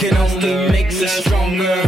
can only make me stronger.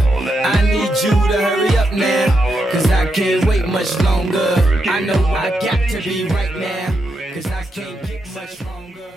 I need you to hurry up now, cause I can't wait much longer. I know I got to be right now, cause I can't get much stronger.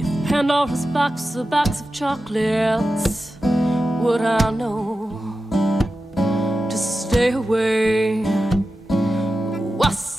If Pandora's box, a box of chocolates, would I know to stay away?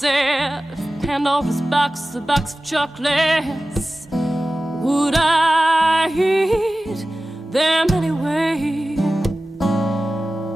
If Pandora's box, a box of chocolates, would I eat them anyway?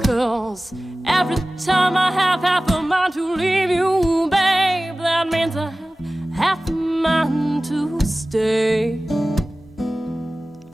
Cause every time I have half a mind to leave you, babe, that means I have half a mind to stay.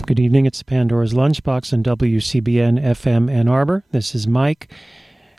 Good evening. It's Pandora's Lunchbox on WCBN FM Ann Arbor. This is Mike.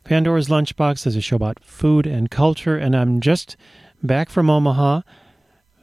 Pandora's Lunchbox is a show about food and culture, and I'm just back from Omaha.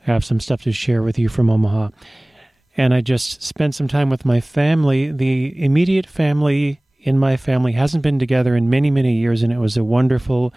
I have some stuff to share with you from Omaha. And I just spent some time with my family. The immediate family in my family hasn't been together in many, many years, and it was a wonderful,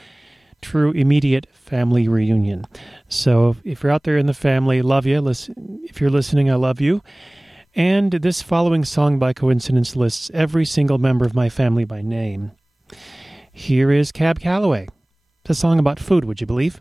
true, immediate family reunion. So if you're out there in the family, love you. If you're listening, I love you. And this following song by coincidence lists every single member of my family by name. Here is Cab Calloway. It's a song about food, would you believe?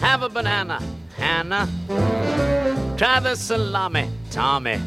Have a banana, Hannah. Try the salami, Tommy.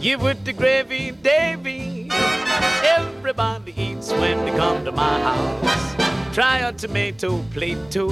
Give it the gravy, Davy. Everybody eats when they come to my house. Try a tomato plate too.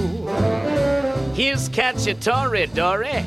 Here's cacciatore, Dory.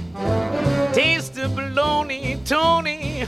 Taste the bologna, Tony.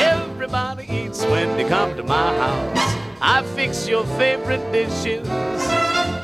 Everybody eats when they come to my house. I fix your favorite dishes,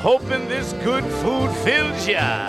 hoping this good food fills ya.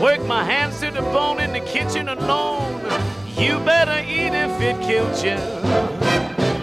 Work my hands to the bone in the kitchen alone. You better eat if it kills ya.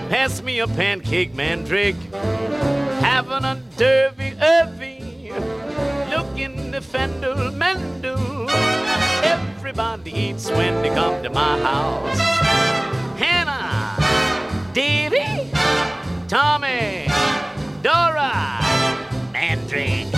Pass me a pancake, mandrake. Having a derby, irvy. Look in the fendel, mendel. Everybody eats when they come to my house. Hannah, Davy, Tommy, Dora, Mandrake.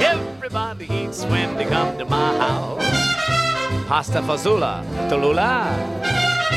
Everybody eats when they come to my house. Pasta fazola, Tallulah.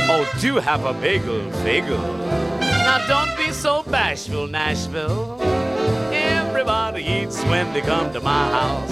Oh, do have a bagel, bagel. Now don't be so bashful, Nashville. Everybody eats when they come to my house.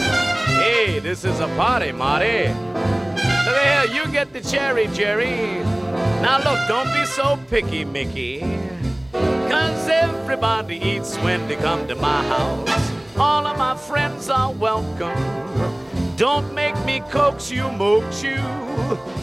Hey, this is a party, Marty. Look here, you get the cherry, Jerry. Now look, don't be so picky, Mickey. Cause everybody eats when they come to my house. All of my friends are welcome. Don't make me coax you, moax you.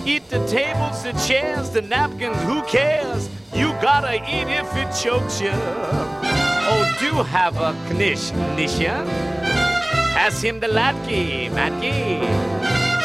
Eat the tables, the chairs, the napkins, who cares? You gotta eat if it chokes you. Oh, do have a knish, Nisha. Pass him the latke, matke.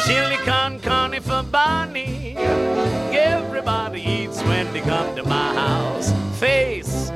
Chili con carne for Barney. Everybody eats when they come to my house. Face,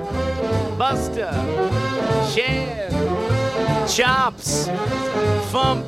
Buster, Share, Chops, Fump.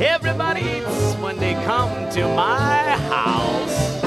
Everybody eats when they come to my house.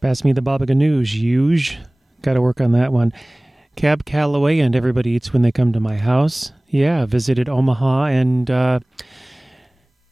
Pass me the Baba Ganoush, huge. Got to work on that one. Cab Calloway and Everybody Eats When They Come to My House. Yeah, visited Omaha and uh,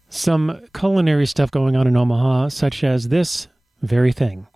some culinary stuff going on in Omaha, such as this very thing.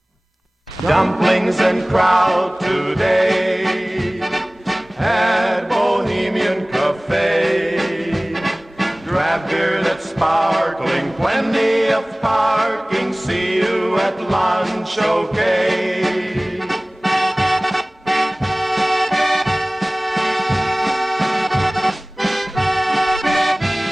Dumplings and crowd today at okay.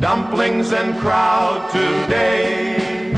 Dumplings and crowd today.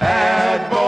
Add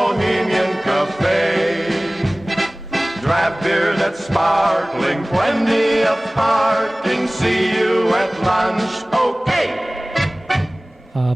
sparkling, plenty of parking. See you at lunch, okay?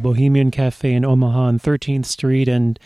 Bohemian Cafe in Omaha on 13th Street, and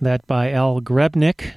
that by Al Grebnick.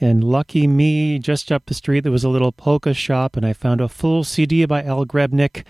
And lucky me, just up the street there was a little polka shop, and I found a full CD by Al Grebnick.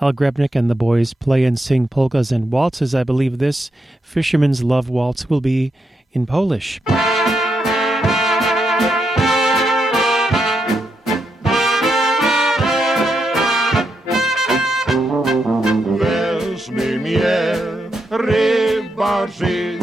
Al Grebnick and the boys play and sing polkas and waltzes. I believe this Fisherman's Love Waltz will be in Polish. rybaři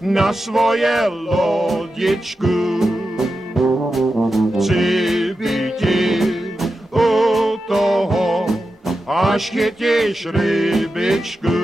na svoje lodičku. Chci u toho, až chytíš rybičku.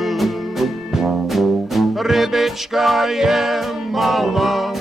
Rybička je malá,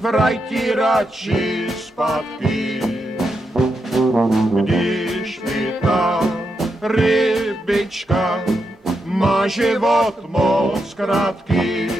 vraj ti radši zpátky. Když mi ta rybička má život moc krátký.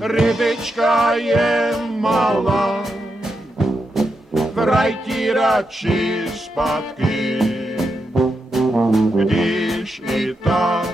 Rybička je malá, vrajti radši zpátky. Když i ta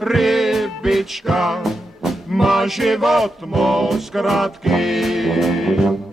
rybička má život moc krátký.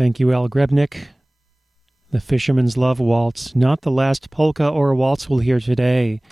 Thank you, Al Grebnick. The Fisherman's Love Waltz, not the last polka or waltz we'll hear today.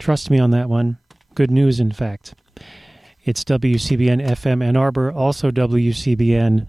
Trust me on that one. Good news, in fact. It's WCBN FM Ann Arbor, also WCBN.org.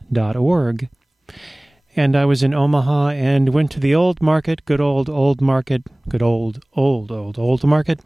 And I was in Omaha and went to the old market, good old, old market, good old, old, old, old market,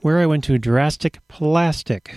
where I went to Drastic Plastic,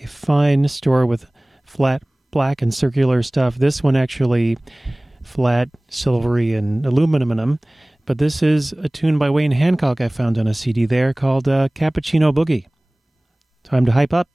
a fine store with flat black and circular stuff. This one actually flat, silvery, and aluminum. But this is a tune by Wayne Hancock I found on a CD there called uh, Cappuccino Boogie. Time to hype up.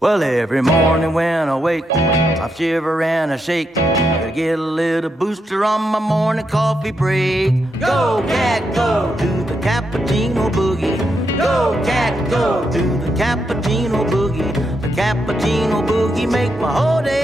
Well, every morning when I wake, I shiver and I shake. Gotta get a little booster on my morning coffee break. Go, cat, go, do the cappuccino boogie. Go, cat, go, do the cappuccino boogie. The cappuccino boogie make my whole day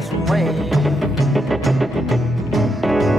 swing.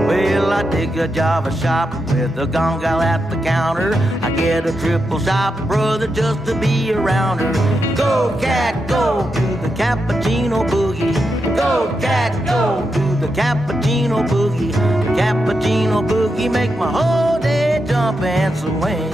Well, I take a Java shop with a gong gal at the counter. I get a triple shot, brother, just to be around her. Go, cat, go, do the cappuccino boogie. Go, cat, go, do the cappuccino boogie. The cappuccino boogie make my whole day jump and swing.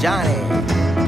Johnny.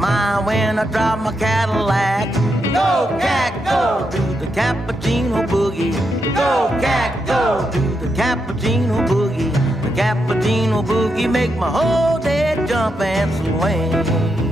Mine when I drive my Cadillac. Go, cat, go to the cappuccino boogie. Go, cat, go to the cappuccino boogie. The cappuccino boogie make my whole day jump and swing.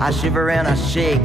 I shiver and I shake.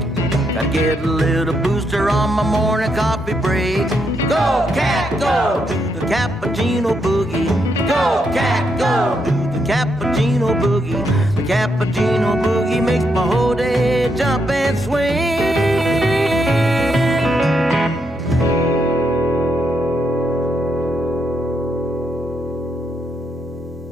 Gotta get a little booster on my morning coffee break. Go, cat, go to the cappuccino boogie. Go, cat, go to the cappuccino boogie. The cappuccino boogie makes my whole day jump and swing.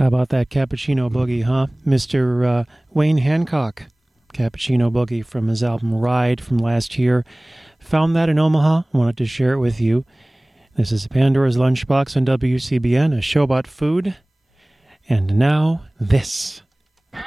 How about that cappuccino boogie, huh? Mr. Uh, Wayne Hancock, cappuccino boogie from his album Ride from last year. Found that in Omaha, wanted to share it with you. This is Pandora's Lunchbox on WCBN, a show about food. And now, this.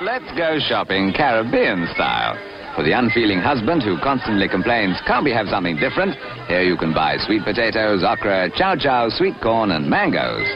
Let's go shopping Caribbean style. For the unfeeling husband who constantly complains, can't we have something different? Here you can buy sweet potatoes, okra, chow chow, sweet corn, and mangoes.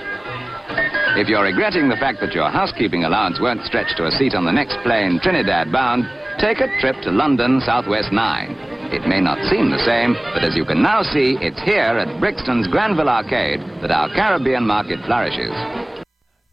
If you're regretting the fact that your housekeeping allowance won't stretch to a seat on the next plane Trinidad bound, take a trip to London Southwest 9. It may not seem the same, but as you can now see, it's here at Brixton's Granville Arcade that our Caribbean market flourishes.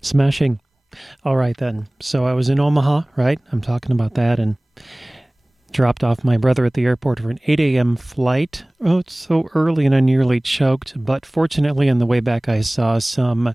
Smashing. All right, then. So I was in Omaha, right? I'm talking about that and dropped off my brother at the airport for an 8 a.m. flight. Oh, it's so early and I nearly choked. But fortunately, on the way back, I saw some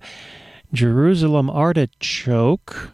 Jerusalem artichoke,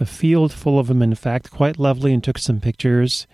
a field full of them, in fact, quite lovely, and took some pictures.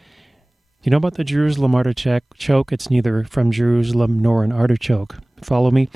You know about the Jerusalem artichoke? It's neither from Jerusalem nor an artichoke. Follow me?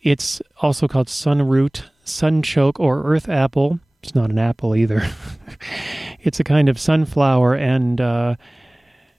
It's also called sunroot, sunchoke, or earth apple. It's not an apple either. it's a kind of sunflower, and uh,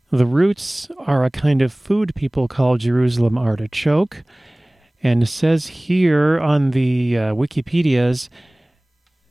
the roots are a kind of food people call Jerusalem artichoke. And it says here on the uh, Wikipedia's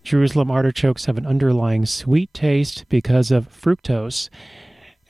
Jerusalem artichokes have an underlying sweet taste because of fructose.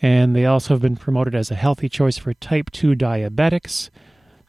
And they also have been promoted as a healthy choice for type 2 diabetics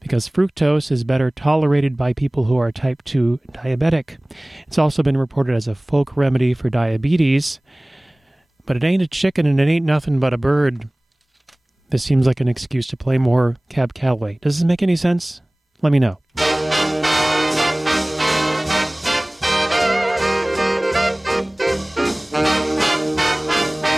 because fructose is better tolerated by people who are type 2 diabetic. It's also been reported as a folk remedy for diabetes, but it ain't a chicken and it ain't nothing but a bird. This seems like an excuse to play more Cab Calloway. Does this make any sense? Let me know.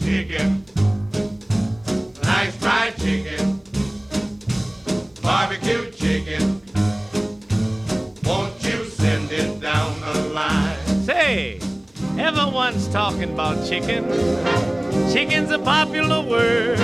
Chicken. Nice fried chicken. Barbecue chicken. Won't you send it down the line? Say, everyone's talking about chicken. Chicken's a popular word.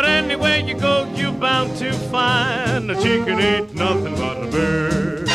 But anywhere you go, you're bound to find a chicken ain't nothing but a bird.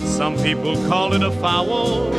Some people call it a fowl.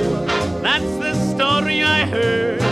That's the story I heard.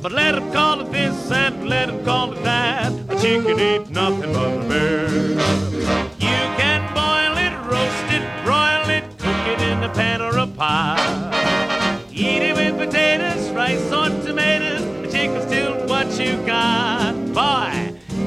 But let 'em call it this and let 'em call it that. A chicken ain't nothing but a bird.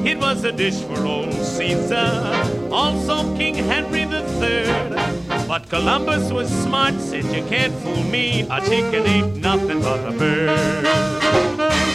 It was a dish for old Caesar, also King Henry III. But Columbus was smart, said you can't fool me. A chicken ain't nothing but a bird.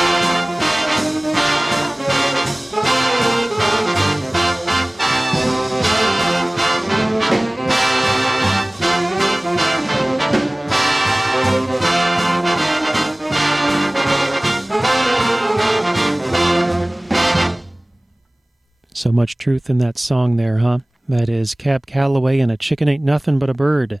Much truth in that song there, huh? That is Cab Calloway and A Chicken Ain't Nothing But a Bird.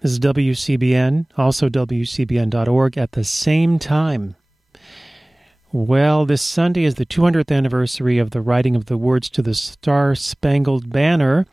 This is WCBN, also WCBN.org at the same time. Well, this Sunday is the 200th anniversary of the writing of the words to the Star Spangled Banner.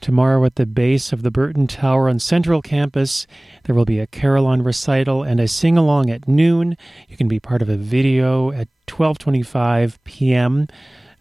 Tomorrow at the base of the Burton Tower on Central Campus, there will be a carillon recital and a sing-along at noon. You can be part of a video at 12:25 p.m.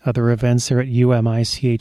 Other events are at umich.edu.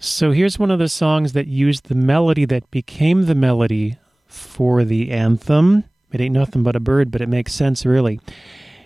So here's one of the songs that used the melody that became the melody for the anthem. It ain't nothing but a bird, but it makes sense really.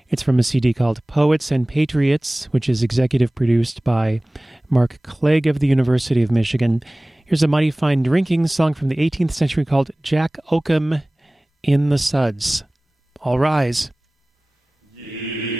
It's from a CD called Poets and Patriots, which is executive produced by Mark Clegg of the University of Michigan. Here's a mighty fine drinking song from the 18th century called Jack Oakham in the Suds. All rise. Lovers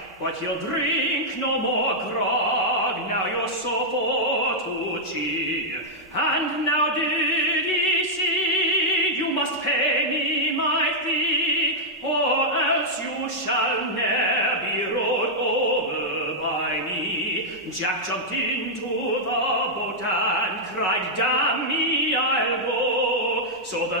but you'll drink no more grog, now you're so for to cheer. And now did ye see, you must pay me my fee, or else you shall ne'er be rode over by me. Jack jumped into the boat and cried, Damn me, I'll go. So the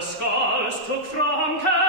sculls took from Charon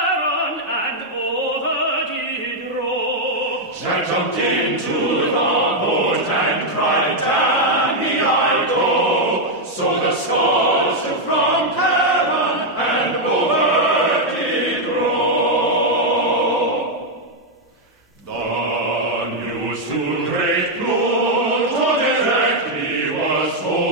Jack jumped into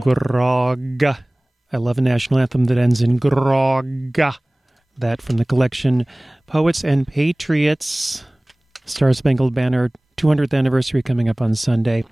Grog. I love a national anthem that ends in grog. That from the collection Poets and Patriots. Star Spangled Banner 200th anniversary coming up on Sunday.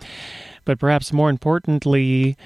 But perhaps more importantly,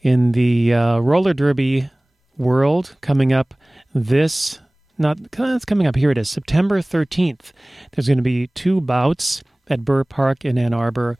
in the uh, roller derby world, coming up this not it's coming up here it is September 13th. There's going to be two bouts at Buhr Park in Ann Arbor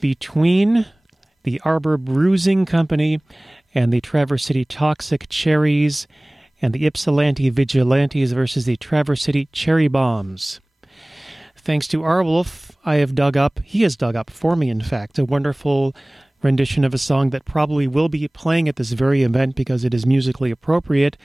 between the Arbor Bruising Company and the Traverse City Toxic Cherries and the Ypsilanti Vigilantes versus the Traverse City Cherry Bombs. Thanks to Arwolf, I have dug up, he has dug up for me, in fact, a wonderful rendition of a song that probably will be playing at this very event because it is musically appropriate.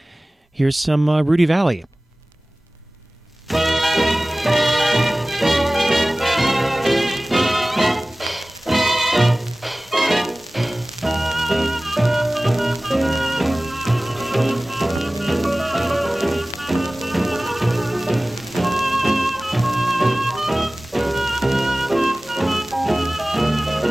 Here's some uh, Rudy Vallée.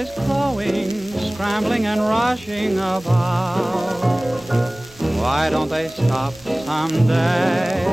Always crowing, scrambling and rushing about. Why don't they stop someday,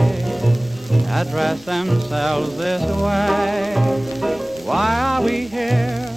address themselves this way? Why are we here?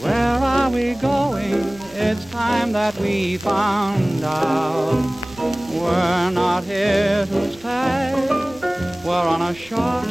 Where are we going? It's time that we found out. We're not here to stay. We're on a short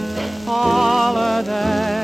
holiday.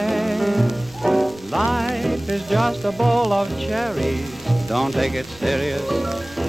Life is just a bowl of cherries. Don't take it serious.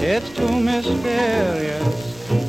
It's too mysterious.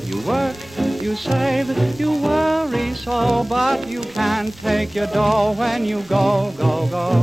You work, you save, you worry so, but you can't take your dough when you go, go, go.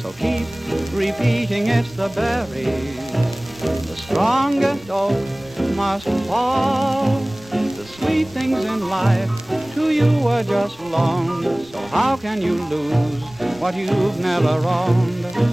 So keep repeating it's the berries. The strongest oak must fall. The sweet things in life to you were just loaned. So how can you lose what you've never owned?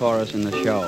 Chorus in the show.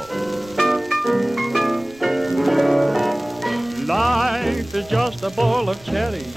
Life is just a bowl of cherries.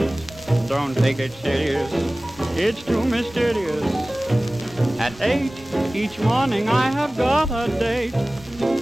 Don't take it serious. It's too mysterious. At eight each morning I have got a date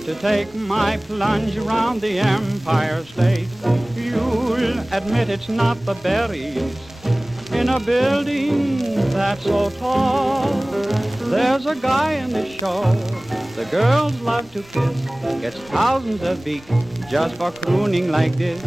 to take my plunge around the Empire State. You'll admit it's not the berries in a building that's so tall. There's a guy in the show the girls love to kiss, gets thousands of beaks just for crooning like this.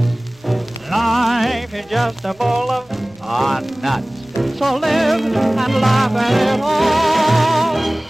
Life is just a bowl of ah nuts, so live and laugh at it all.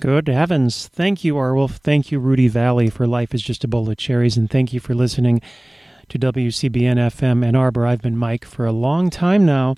Good heavens. Thank you, Arwolf. Thank you, Rudy Vallée, for Life is Just a Bowl of Cherries. And thank you for listening to WCBN FM Ann Arbor. I've been Mike for a long time now.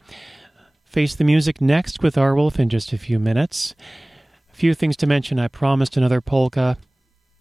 Face the music next with Arwolf in just a few minutes. A few things to mention. I promised another polka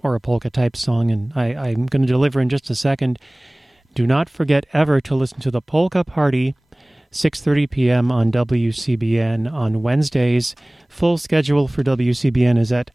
or a polka type song, and I, I'm going to deliver in just a second. Do not forget ever to listen to the Polka Party, 6:30 p.m. on WCBN on Wednesdays. Full schedule for WCBN is at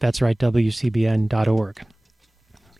that's right WCBN.org.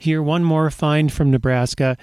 Here one more find from Nebraska.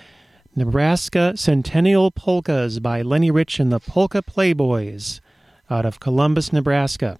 Nebraska Centennial Polkas by Lenny Rich and the Polka Playboys out of Columbus, Nebraska.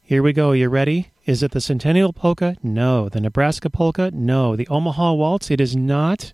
Here we go. You ready? Is it the Centennial Polka? No. The Nebraska Polka? No. The Omaha Waltz? It is not.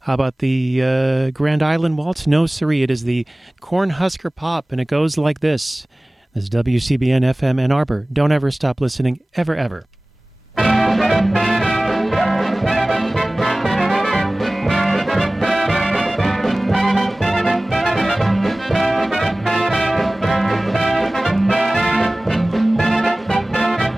How about the uh, Grand Island Waltz? No, siree. It is the Cornhusker Pop, and it goes like this. This is WCBN FM Ann Arbor. Don't ever stop listening, ever, ever.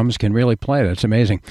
Bums can really play. That's amazing.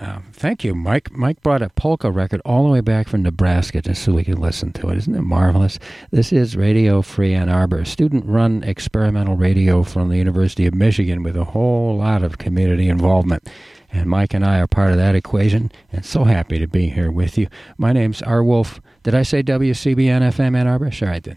Uh, thank you, Mike. Mike brought a polka record all the way back from Nebraska just so we could listen to it. Isn't it marvelous? This is Radio Free Ann Arbor, student run experimental radio from the University of Michigan with a whole lot of community involvement. And Mike and I are part of that equation, and so happy to be here with you. My name's R. Wolf. Did I say WCBN FM Ann Arbor? Sure, I did.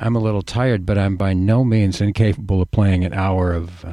I'm a little tired, but I'm by no means incapable of playing an hour of. Uh,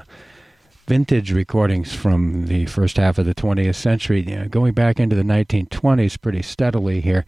vintage recordings from the first half of the 20th century, you know, going back into the 1920s pretty steadily here.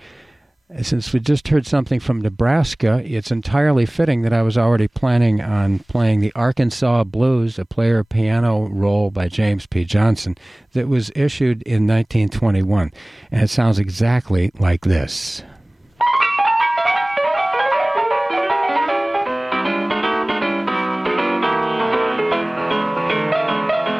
Since we just heard something from Nebraska, it's entirely fitting that I was already planning on playing the Arkansas Blues, a player piano roll by James P. Johnson, that was issued in 1921. And it sounds exactly like this.